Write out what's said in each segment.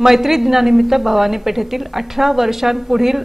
मैत्री दिनानिमित्त भवानी पेठेतील अठरा वर्षांपुढील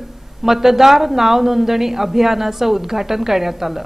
मतदार नाव नोंदणी अभियानाचं उद्घाटन करण्यात आलं.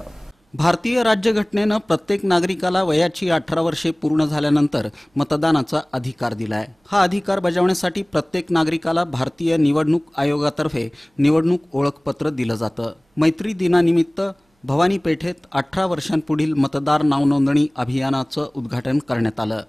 भारतीय राज्यघटनेनं प्रत्येक नागरिकाला वयाची अठरा वर्षे पूर्ण झाल्यानंतर मतदानाचा अधिकार दिलाय. हा अधिकार बजावण्यासाठी प्रत्येक नागरिकाला भारतीय निवडणूक आयोगातर्फे निवडणूक ओळखपत्र दिलं जातं. मैत्री दिनानिमित्त भवानी पेठेत अठरा वर्षांपुढील मतदार नावनोंदणी अभियानाचं उद्घाटन करण्यात आलं.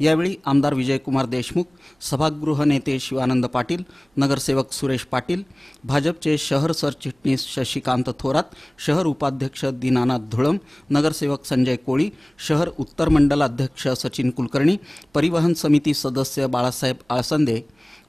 यावेळी आमदार विजयकुमार देशमुख सभागृह नेते शिवानंद पाटील नगरसेवक सुरेश पाटील भाजपचे शहर सरचिटणीस शशिकांत थोरात शहर उपाध्यक्ष दीनानाथ धुळम नगरसेवक संजय कोळी शहर उत्तर मंडल अध्यक्ष सचिन कुलकर्णी परिवहन समिती सदस्य बाळासाहेब आळसंदे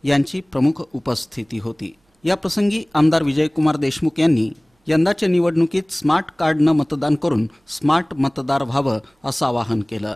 यांची प्रमुख उपस्थिती होती. याप्रसंगी आमदार विजयकुमार देशमुख यांनी यंदाच्या निवडणुकीत स्मार्ट कार्डनं मतदान करून स्मार्ट मतदार व्हावं असं आवाहन केलं.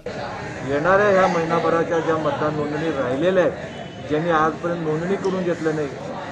येणाऱ्या ह्या महिनाभराच्या ज्या मतदान नोंदणी राहिलेल्या आहेत ज्यांनी आजपर्यंत नोंदणी करून घेतलं नाही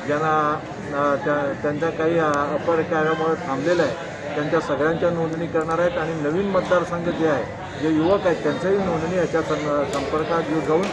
ज्यांना त्या त्यांच्या काही अ, अपर कार्यामुळे थांबलेलं आहे त्यांच्या सगळ्यांच्या नोंदणी करणार आहेत आणि नवीन मतदारसंघ जे आहे जे युवक आहेत त्यांचंही नोंदणी याच्या सं- संपर्कात येऊ जाऊन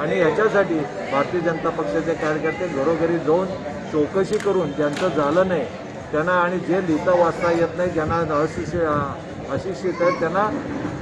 आणि ह्याच्यासाठी भारतीय जनता पक्षाचे कार्यकर्ते घरोघरी जाऊन चौकशी करून ज्यांचं झालं नाही त्यांना आणि जे लिहिता वाचता येत नाही ज्यांना अशिक्षित अशिक्षित आहेत त्यांना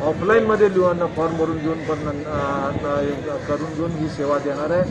ऑफलाईनमध्ये लिहून फॉर्म भरून घेऊन पण करून घेऊन ही सेवा देणार आहे.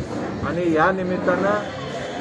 आणि या निमित्तानं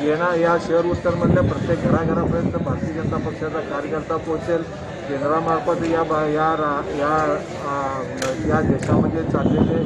येणार या शहर उत्तरमधल्या प्रत्येक घराघरापर्यंत भारतीय जनता पक्षाचा कार्यकर्ता पोहोचेल. केंद्रामार्फत या बा या रा- या या देशामध्ये चाललेले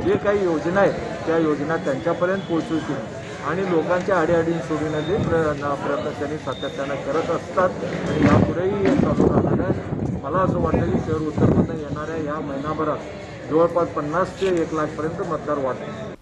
जे काही योजना आहेत त्या योजना त्यांच्यापर्यंत पोहोचवतील. आणि लोकांच्या आडीआडी सोडविण्याचे प्र प्रयत्न त्यांनी सातत्यानं करत असतात. आणि यापुढेही हे चालू राहणार आहे. मला असं वाटतं की शहर उत्तरमधनं येणाऱ्या या महिनाभरात जवळपास पन्नास ते एक लाखपर्यंत मतदार वाढतील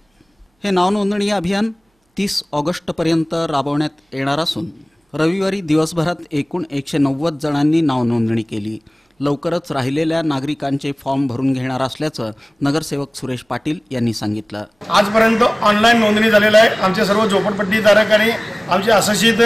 हे नावनोंदणी अभियान तीस ऑगस्टपर्यंत राबवण्यात येणार असून रविवारी दिवसभरात एकूण एकशे नव्वद जणांनी नावनोंदणी केली. लवकरच राहिलेल्या नागरिकांचे फॉर्म भरून घेणार असल्याचं नगरसेवक सुरेश पाटील यांनी सांगितलं. आजपर्यंत ऑनलाईन नोंदणी झालेलं आहे. आमचे सर्व झोपडपट्टीधारक आणि आमचे असंशित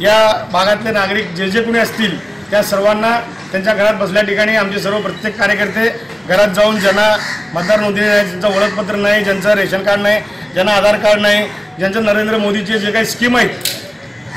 या भागातले नागरिक जे जे कोणी असतील त्या सर्वांना त्यांच्या घरात बसल्या ठिकाणी आमचे सर्व प्रत्येक कार्यकर्ते घरात जाऊन ज्यांना मतदार नोंदणी नाही ज्यांचं ओळखपत्र नाही ज्यांचं रेशन कार्ड नाही ज्यांना आधार कार्ड नाही ज्यांचं नरेंद्र मोदीचे जे काही स्कीम आहेत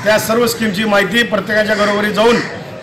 त्या सर्व स्कीमची माहिती प्रत्येकाच्या घरोघरी जाऊन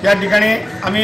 या ठिकाणी आम्ही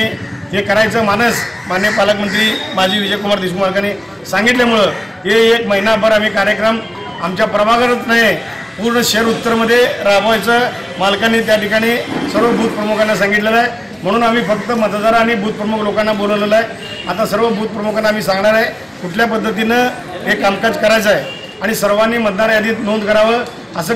हे करायचं मानस मान्य पालकमंत्री माजी विजयकुमार देशमुखांनी सांगितल्यामुळं हे एक महिनाभर आम्ही कार्यक्रम आमच्या प्रभागातच नाही पूर्ण शहर उत्तरमध्ये राबवायचं मालकांनी त्या ठिकाणी सर्व बूथ प्रमुखांना सांगितलेलं आहे. म्हणून आम्ही फक्त मतदार आणि बूथ प्रमुख लोकांना बोलवलेलं आहे. आता सर्व बूथ प्रमुखांना आम्ही सांगणार आहे कुठल्या पद्धतीनं हे कामकाज करायचं आहे आणि सर्वांनी मतदार यादीत नोंद करावं असं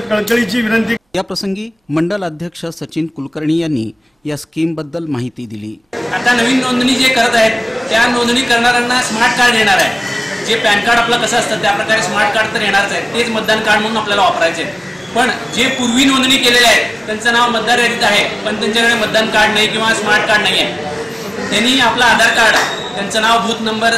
कळकळीची विनंती. याप्रसंगी मंडल अध्यक्ष सचिन कुलकर्णी यांनी या स्कीमबद्दल माहिती दिली. आता नवीन नोंदणी जे करत आहेत त्या नोंदणी करणाऱ्यांना स्मार्ट कार्ड येणार आहे. जे पॅन कार्ड आपलं कसं असतं त्या प्रकारे स्मार्ट कार्ड तर येणारच आहे. तेच मतदान कार्ड म्हणून आपल्याला वापरायचे आहे. पण जे पूर्वी नोंदणी केलेले आहेत त्यांचं नाव मतदार यादीत आहे पण त्यांच्याकडे मतदान कार्ड नाही किंवा स्मार्ट कार्ड नाही आहे. त्यांनी आपलं आधार कार्ड त्यांचं नाव बूथ नंबर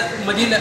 मधील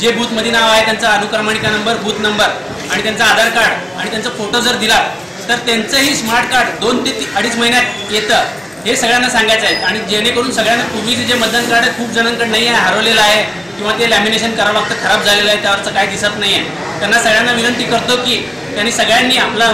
जे बूथमध्ये नाव आहे त्यांचा अनुक्रमणिका नंबर बूथ नंबर आणि त्यांचा आधार कार्ड आणि त्यांचा फोटो जर दिला तर त्यांचंही स्मार्ट कार्ड दोन ते अडीच महिन्यात येतं हे सगळ्यांना सांगायचं आहे. आणि जेणेकरून सगळ्यांना पूर्वीचे जे मतदान कार्ड आहे खूप जणांकडे नाही आहे हरवलेलं आहे किंवा ते लॅमिनेशन करावं लागतं खराब झालेलं आहे त्यावरचं काय दिसत नाही आहे. त्यांना सगळ्यांना विनंती करतो की त्यांनी सगळ्यांनी आपला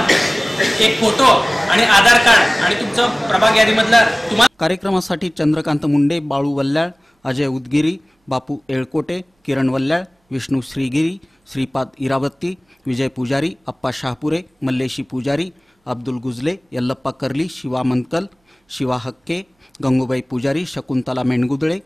एक फोटो आणि आधार कार्ड आणि तुमचं प्रभाग यादीमधला तुम्हाला कार्यक्रमासाठी चंद्रकांत मुंडे बाळू वल्ल्याळ अजय उदगिरी बापू एळकोटे किरण वल्ल्याळ विष्णू श्रीगिरी श्रीपाद इरावत्ती विजय पुजारी अप्पा शहापुरे मल्लेशी पुजारी अब्दुल गुजले यल्लप्पा कर्ली शिवा मनकल शिवा हक्के गंगूबाई पुजारी शकुंतला मेंडगुदळे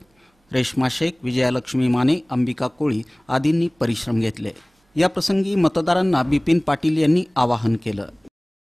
रेश्मा शेख विजयालक्ष्मी माने अंबिका कोळी आदींनी परिश्रम घेतले. याप्रसंगी मतदारांना बिपिन पाटील यांनी आवाहन केलं.